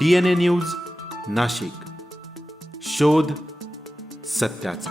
DNA news Nashik. शोध सत्याचा.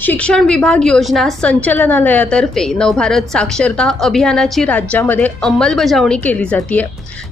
शिक्षण विभाग योजना संचालनालयातर्फे नवभारत साक्षरता अभियानाची राज्यामध्ये अंमलबजावणी केली जाते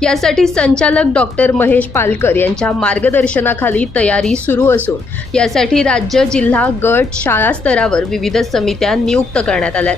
यासाठी संचालक डॉक्टर महेश पालकर यांच्या मार्गदर्शनाखाली तयारी सुरू असून यासाठी राज्य जिल्हा गट शाळा स्तरावर विविध समित्या नियुक्त करण्यात आल्यात.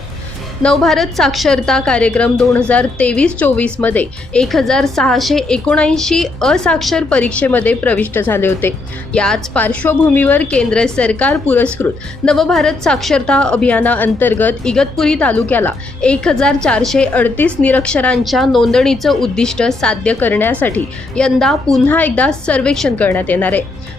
नवभारत साक्षरता कार्यक्रम दोन हजार तेवीस चोवीसमध्ये एक हजार सहाशे एकोणऐंशी असाक्षर परीक्षेमध्ये प्रविष्ट झाले होते. याच पार्श्वभूमीवर केंद्र सरकार पुरस्कृत नवभारत साक्षरता अभियानाअंतर्गत इगतपुरी तालुक्याला एक हजार चारशे अडतीस निरक्षरांच्या नोंदणीचं उद्दिष्ट साध्य करण्यासाठी यंदा पुन्हा एकदा सर्वेक्षण करण्यात येणार आहे.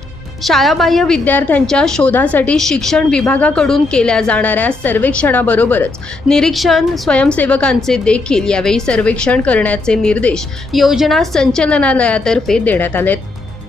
शाळाबाह्य विद्यार्थ्यांच्या शोधासाठी शिक्षण विभागाकडून केल्या जाणाऱ्या सर्वेक्षणाबरोबरच निरीक्षण स्वयंसेवकांचे देखील यावेळी सर्वेक्षण करण्याचे निर्देश योजना संचालनालयातर्फे देण्यात आलेत.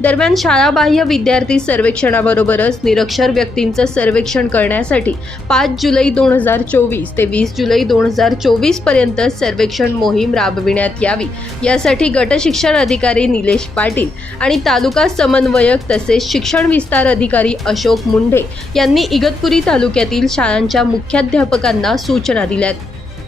दरम्यान शाळाबाह्य विद्यार्थी सर्वेक्षणाबरोबरच निरक्षर व्यक्तींचं सर्वेक्षण करण्यासाठी पाच जुलै दोन हजार चोवीस ते वीस जुलै दोन हजार चोवीसपर्यंत सर्वेक्षण मोहीम राबविण्यात यावी. यासाठी गट शिक्षण अधिकारी निलेश पाटील आणि तालुका समन्वयक तसेच शिक्षण विस्तार अधिकारी अशोक मुंढे यांनी इगतपुरी तालुक्यातील शाळांच्या मुख्याध्यापकांना सूचना दिल्यात.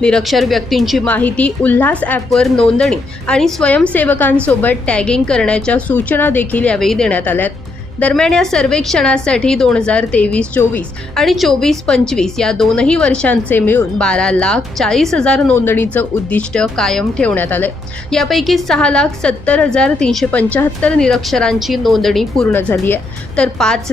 निरक्षर व्यक्तींची माहिती उल्हास ॲपवर नोंदणी आणि स्वयंसेवकांसोबत टॅगिंग करण्याच्या सूचना देखील यावेळी देण्यात आल्यात. दरम्यान या सर्वेक्षणासाठी दोन हजार तेवीस चोवीस आणि चोवीस पंचवीस या दोनही वर्षांचे मिळून बारा लाख चाळीस हजार नोंदणीचं उद्दिष्ट कायम ठेवण्यात आलं यापैकी सहा लाख सत्तर हजार तीनशे पंच्याहत्तर निरक्षरांची नोंदणी पूर्ण झाली आहे तर पाच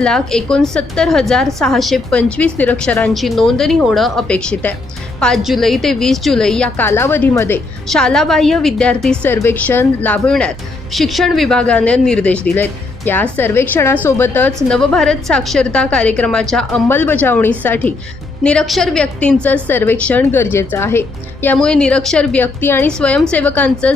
लाख एकोणसत्तर हजार सहाशे पंचवीस निरक्षरांची नोंदणी होणं अपेक्षित आहे. पाच जुलै ते वीस जुलै या कालावधीमध्ये शालाबाह्य विद्यार्थी सर्वेक्षण लाभविण्यात शिक्षण विभागाने निर्देश दिलेत. या सर्वेक्षणासोबतच नवभारत साक्षरता कार्यक्रमाच्या अंमलबजावणीसाठी निरक्षर व्यक्तींचं सर्वेक्षण गरजेचं आहे. यामुळे निरक्षर व्यक्ती आणि स्वयंसेवकांचं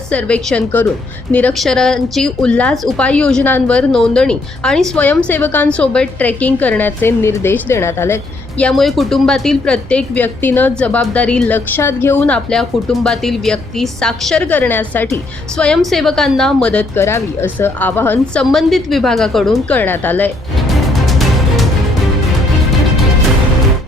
सर्वेक्षण करून निरक्षरांची उल्हास उपाययोजनांवर नोंदणी आणि स्वयंसेवकांसोबत ट्रेकिंग करण्याचे निर्देश देण्यात आले आहेत यामुळे कुटुंबातील प्रत्येक व्यक्तीनं जबाबदारी लक्षात घेऊन आपल्या कुटुंबातील व्यक्ती साक्षर करण्यासाठी स्वयंसेवकांना मदत करावी असं आवाहन संबंधित विभागाकडून करण्यात आलंय.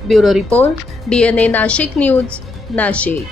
Bureau report DNA Nashik news Nashik.